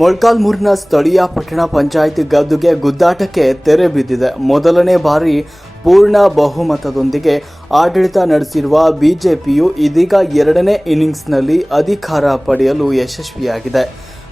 ಮೊಳ್ಕಾಲ್ಮೂರಿನ ಸ್ಥಳೀಯ ಪಟ್ಟಣ ಪಂಚಾಯಿತಿ ಗದ್ದುಗೆ ಗುದ್ದಾಟಕ್ಕೆ ತೆರೆ ಬಿದ್ದಿದೆ. ಮೊದಲನೇ ಬಾರಿ ಪೂರ್ಣ ಬಹುಮತದೊಂದಿಗೆ ಆಡಳಿತ ನಡೆಸಿರುವ ಬಿಜೆಪಿಯು ಇದೀಗ ಎರಡನೇ ಇನ್ನಿಂಗ್ಸ್ನಲ್ಲಿ ಅಧಿಕಾರ ಪಡೆಯಲು ಯಶಸ್ವಿಯಾಗಿದೆ.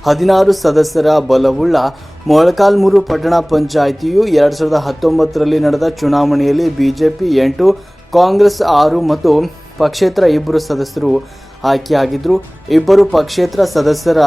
ಹದಿನಾರು ಸದಸ್ಯರ ಬಲವುಳ್ಳ ಮೊಳಕಾಲ್ಮೂರು ಪಟ್ಟಣ ಪಂಚಾಯಿತಿಯು ಎರಡು ಸಾವಿರದ ಹತ್ತೊಂಬತ್ತರಲ್ಲಿ ನಡೆದ ಚುನಾವಣೆಯಲ್ಲಿ ಬಿಜೆಪಿ ಎಂಟು, ಕಾಂಗ್ರೆಸ್ ಆರು ಮತ್ತು ಪಕ್ಷೇತರ ಇಬ್ಬರು ಸದಸ್ಯರು ಆಯ್ಕೆಯಾಗಿದ್ದರು ಇಬ್ಬರು ಪಕ್ಷೇತರ ಸದಸ್ಯರ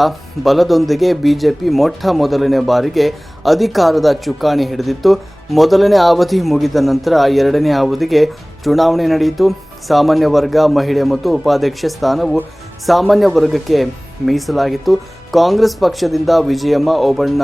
ಬಲದೊಂದಿಗೆ ಬಿಜೆಪಿ ಮೊಟ್ಟ ಮೊದಲನೇ ಬಾರಿಗೆ ಅಧಿಕಾರದ ಚುಕ್ಕಾಣಿ ಹಿಡಿದಿತ್ತು. ಮೊದಲನೇ ಅವಧಿ ಮುಗಿದ ನಂತರ ಎರಡನೇ ಅವಧಿಗೆ ಚುನಾವಣೆ ನಡೆಯಿತು. ಸಾಮಾನ್ಯ ವರ್ಗ, ಮಹಿಳೆ ಮತ್ತು ಉಪಾಧ್ಯಕ್ಷ ಸ್ಥಾನವು ಸಾಮಾನ್ಯ ವರ್ಗಕ್ಕೆ ಮೀಸಲಾಗಿತ್ತು. ಕಾಂಗ್ರೆಸ್ ಪಕ್ಷದಿಂದ ವಿಜಯಮ್ಮ ಓಬಣ್ಣ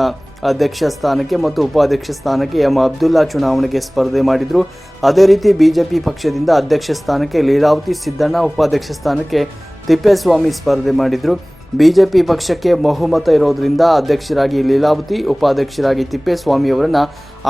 ಅಧ್ಯಕ್ಷ ಸ್ಥಾನಕ್ಕೆ ಮತ್ತು ಉಪಾಧ್ಯಕ್ಷ ಸ್ಥಾನಕ್ಕೆ ಎಂ ಅಬ್ದುಲ್ಲಾ ಚುನಾವಣೆಗೆ ಸ್ಪರ್ಧೆ ಮಾಡಿದರು. ಅದೇ ರೀತಿ ಬಿಜೆಪಿ ಪಕ್ಷದಿಂದ ಅಧ್ಯಕ್ಷ ಸ್ಥಾನಕ್ಕೆ ಲೀಲಾವತಿ ಸಿದ್ದಣ್ಣ, ಉಪಾಧ್ಯಕ್ಷ ಸ್ಥಾನಕ್ಕೆ ತಿಪ್ಪೇಸ್ವಾಮಿ ಸ್ಪರ್ಧೆ ಮಾಡಿದ್ರು. ಬಿಜೆಪಿ ಪಕ್ಷಕ್ಕೆ ಬಹುಮತ ಇರೋದ್ರಿಂದ ಅಧ್ಯಕ್ಷರಾಗಿ ಲೀಲಾವತಿ, ಉಪಾಧ್ಯಕ್ಷರಾಗಿ ತಿಪ್ಪೇಸ್ವಾಮಿ ಅವರನ್ನು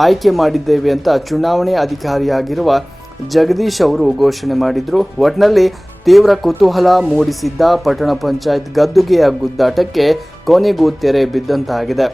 ಆಯ್ಕೆ ಮಾಡಿದ್ದೇವೆ ಅಂತ ಚುನಾವಣೆ ಅಧಿಕಾರಿಯಾಗಿರುವ ಜಗದೀಶ್ ಅವರು ಘೋಷಣೆ ಮಾಡಿದ್ರು. ಒಟ್ನಲ್ಲಿ ತೀವ್ರ ಕುತೂಹಲ ಮೂಡಿಸಿದ್ದ ಪಟ್ಟಣ ಪಂಚಾಯತ್ ಗದ್ದುಗೆಯ ಗುದ್ದಾಟಕ್ಕೆ ಕೊನೆಗೂ ತೆರೆ ಬಿದ್ದಂತಾಗಿದೆ.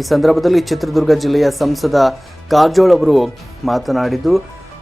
ಈ ಸಂದರ್ಭದಲ್ಲಿ ಚಿತ್ರದುರ್ಗ ಜಿಲ್ಲೆಯ ಸಂಸದ ಕಾರಜೋಳ್ ಅವರು ಮಾತನಾಡಿದ್ದು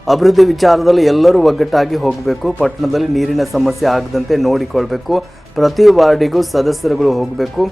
ಅಭಿವೃದ್ಧಿ ವಿಚಾರದಲ್ಲಿ ಎಲ್ಲರೂ ಒಗ್ಗಟ್ಟಾಗಿ ಹೋಗಬೇಕು, ಪಟ್ಟಣದಲ್ಲಿ ನೀರಿನ ಸಮಸ್ಯೆ ಆಗದಂತೆ ನೋಡಿಕೊಳ್ಬೇಕು, ಪ್ರತಿ ವಾರ್ಡಿಗೂ ಸದಸ್ಯರುಗಳು ಹೋಗಬೇಕು,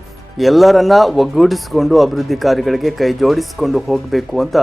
ಎಲ್ಲರನ್ನ ಒಗ್ಗೂಡಿಸಿಕೊಂಡು ಅಭಿವೃದ್ಧಿ ಕಾರ್ಯಗಳಿಗೆ ಕೈ ಜೋಡಿಸಿಕೊಂಡು ಹೋಗಬೇಕು ಅಂತ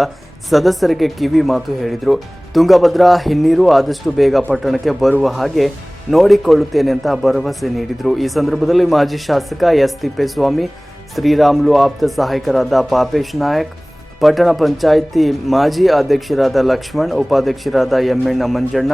ಸದಸ್ಯರಿಗೆ ಕಿವಿ ಮಾತು ಹೇಳಿದರು. ತುಂಗಭದ್ರಾ ಹಿನ್ನೀರು ಆದಷ್ಟು ಬೇಗ ಪಟ್ಟಣಕ್ಕೆ ಬರುವ ಹಾಗೆ ನೋಡಿಕೊಳ್ಳುತ್ತೇನೆ ಅಂತ ಭರವಸೆ ನೀಡಿದರು. ಈ ಸಂದರ್ಭದಲ್ಲಿ ಮಾಜಿ ಶಾಸಕ ಎಸ್ ತಿಪ್ಪೇಸ್ವಾಮಿ, ಶ್ರೀರಾಮುಲು ಆಪ್ತ ಸಹಾಯಕರಾದ ಪಾಪೇಶ್ ನಾಯಕ್ ಪಟ್ಟಣ ಪಂಚಾಯಿತಿ ಮಾಜಿ ಅಧ್ಯಕ್ಷರಾದ ಲಕ್ಷ್ಮಣ್, ಉಪಾಧ್ಯಕ್ಷರಾದ ಎಮ್ಮೆಣ್ಣ ಮಂಜಣ್ಣ,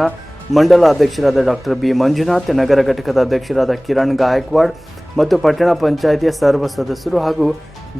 ಮಂಡಲ ಅಧ್ಯಕ್ಷರಾದ ಡಾಕ್ಟರ್ ಬಿ ಮಂಜುನಾಥ್, ನಗರ ಘಟಕದ ಅಧ್ಯಕ್ಷರಾದ ಕಿರಣ್ ಗಾಯಕ್ವಾಡ್ ಮತ್ತು ಪಟ್ಟಣ ಪಂಚಾಯಿತಿಯ ಸರ್ವ ಸದಸ್ಯರು ಹಾಗೂ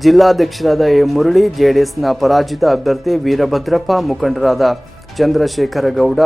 ಜಿಲ್ಲಾಧ್ಯಕ್ಷರಾದ ಎ ಮುರಳಿ, ಜೆಡಿಎಸ್ನ ಪರಾಜಿತ ಅಭ್ಯರ್ಥಿ ವೀರಭದ್ರಪ್ಪ, ಮುಖಂಡರಾದ ಚಂದ್ರಶೇಖರ ಗೌಡ,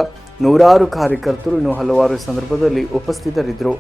ನೂರಾರು ಕಾರ್ಯಕರ್ತರು ಇನ್ನು ಹಲವಾರು ಸಂದರ್ಭದಲ್ಲಿ ಉಪಸ್ಥಿತರಿದ್ದರು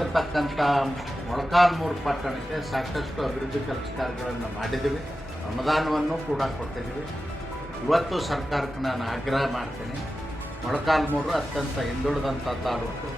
ಅಂತ ಹಿಂದುಳಿದಿರ್ತಕ್ಕಂಥ ಮೊಳಕಾಲ್ಮೂರು ಪಟ್ಟಣಕ್ಕೆ ಸಾಕಷ್ಟು ಅಭಿವೃದ್ಧಿ ಕೆಲಸ ಕಾರ್ಯಗಳನ್ನು ಮಾಡಿದ್ದೀವಿ. ಅನುದಾನವನ್ನು ಕೂಡ ಕೊಟ್ಟಿದ್ದೀವಿ. ಇವತ್ತು ಸರ್ಕಾರಕ್ಕೆ ನಾನು ಆಗ್ರಹ ಮಾಡ್ತೀನಿ. ಮೊಳಕಾಲ್ಮೂರು ಅತ್ಯಂತ ಹಿಂದುಳಿದಂಥ ತಾಲೂಕು.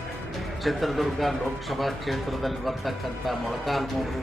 ಚಿತ್ರದುರ್ಗ ಲೋಕಸಭಾ ಕ್ಷೇತ್ರದಲ್ಲಿ ಬರ್ತಕ್ಕಂಥ ಮೊಳಕಾಲ್ಮೂರು,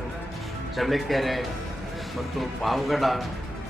ಚಳ್ಳಕೆರೆ ಮತ್ತು ಪಾವಗಡ,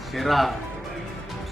ಶಿರಾ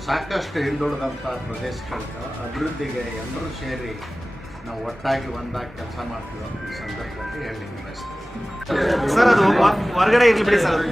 ಸಾಕಷ್ಟು ಹಿಂದುಳಿದಂಥ ಪ್ರದೇಶಗಳ ಅಭಿವೃದ್ಧಿಗೆ ಎಲ್ಲರೂ ಸೇರಿ ನಾವು ಒಟ್ಟಾಗಿ ಒಂದಾಗಿ ಕೆಲಸ ಮಾಡ್ತೀವಿ ಅಂತ ಈ ಸಂದರ್ಭದಲ್ಲಿ ಹೇಳಲಿಕ್ಕೆ ಸರ್ ಅದು ಹೊರಗಡೆ ಇರಲಿ ಬಿಡಿ ಸರ್. ಅದು.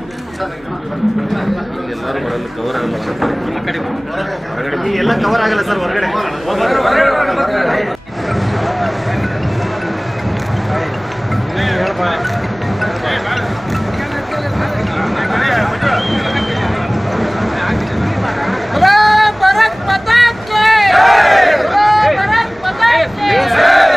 ಈ ಎಲ್ಲ ಕವರ್ ಆಗಲ್ಲ ಸರ್ ಹೊರಗಡೆ.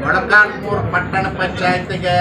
ಮೊಳಕಾಲ್ಮೂರು ಪಟ್ಟಣ ಪಂಚಾಯತಿಗೆ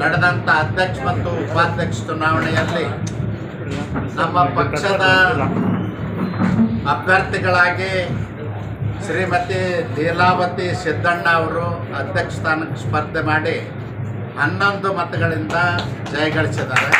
ನಡೆದಂಥ ಅಧ್ಯಕ್ಷ ಮತ್ತು ಉಪಾಧ್ಯಕ್ಷ ಚುನಾವಣೆಯಲ್ಲಿ ನಮ್ಮ ಪಕ್ಷದ ಅಭ್ಯರ್ಥಿಗಳಾಗಿ ಶ್ರೀಮತಿ ಲೀಲಾವತಿ ಸಿದ್ದಣ್ಣ ಅವರು ಅಧ್ಯಕ್ಷ ಸ್ಥಾನಕ್ಕೆ ಸ್ಪರ್ಧೆ ಮಾಡಿ ಹನ್ನೊಂದು ಮತಗಳಿಂದ ಜಯಗಳಿಸಿದ್ದಾರೆ.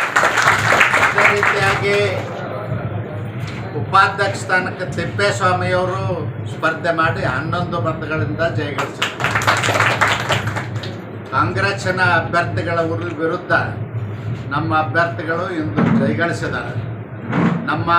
ಅದೇ ರೀತಿಯಾಗಿ ಉಪಾಧ್ಯಕ್ಷ ಸ್ಥಾನಕ್ಕೆ ತಿಪ್ಪೇಸ್ವಾಮಿಯವರು ಸ್ಪರ್ಧೆ ಮಾಡಿ ಹನ್ನೊಂದು ಮತಗಳಿಂದ ಜಯಗಳಿಸಿದರು ಕಾಂಗ್ರೆಸ್ಸಿನ ಅಭ್ಯರ್ಥಿಗಳ ವಿರು- ವಿರುದ್ಧ ನಮ್ಮ ಅಭ್ಯರ್ಥಿಗಳು ಇಂದು ಜಯಗಳಿಸಿದ್ದಾರೆ ನಮ್ಮ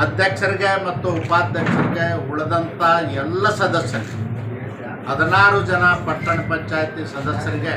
ಅಧ್ಯಕ್ಷರಿಗೆ ಮತ್ತು ಉಪಾಧ್ಯಕ್ಷರಿಗೆ ಉಳಿದಂಥ ಎಲ್ಲ ಸದಸ್ಯರು, ಹದಿನಾರು ಜನ ಪಟ್ಟಣ ಪಂಚಾಯತಿ ಸದಸ್ಯರಿಗೆ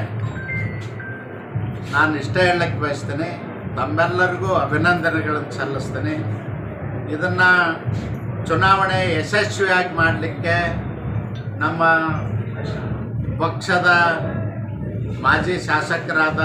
ನಾನು ಇಷ್ಟೇ ಹೇಳಕ್ಕೆ ಬಯಸ್ತೇನೆ, ತಮ್ಮೆಲ್ಲರಿಗೂ ಅಭಿನಂದನೆಗಳನ್ನು ಸಲ್ಲಿಸ್ತೇನೆ. ಇದನ್ನು ಚುನಾವಣೆ ಯಶಸ್ವಿಯಾಗಿ ಮಾಡಲಿಕ್ಕೆ ನಮ್ಮ ಪಕ್ಷದ ಮಾಜಿ ಶಾಸಕರಾದ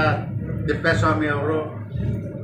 ತಿಪ್ಪೇಸ್ವಾಮಿ ಅವರು,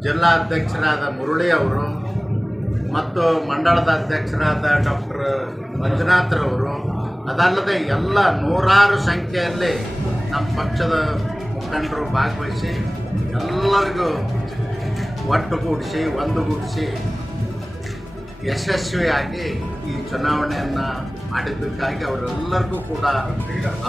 ಜಿಲ್ಲಾ ಅಧ್ಯಕ್ಷರಾದ ಮುರುಳಿ ಅವರು ಮತ್ತು ಮಂಡಳದ ಅಧ್ಯಕ್ಷರಾದ ಡಾಕ್ಟರ್ ಮಂಜುನಾಥ್ರವರು ಅದಲ್ಲದೆ ಎಲ್ಲ ನೂರಾರು ಸಂಖ್ಯೆಯಲ್ಲಿ ನಮ್ಮ ಪಕ್ಷದ ಮುಖಂಡರು ಭಾಗವಹಿಸಿ ಎಲ್ಲರಿಗೂ ಒಟ್ಟುಗೂಡಿಸಿ ಒಂದುಗೂಡಿಸಿ ಯಶಸ್ವಿಯಾಗಿ ಈ ಚುನಾವಣೆಯನ್ನು ಮಾಡಿದ್ದಕ್ಕಾಗಿ ಅವರೆಲ್ಲರಿಗೂ ಕೂಡ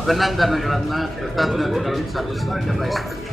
ಅಭಿನಂದನೆಗಳನ್ನು ಕೃತಜ್ಞತೆಗಳನ್ನು ಸಲ್ಲಿಸಲಿಕ್ಕೆ ಬಯಸ್ತೇನೆ.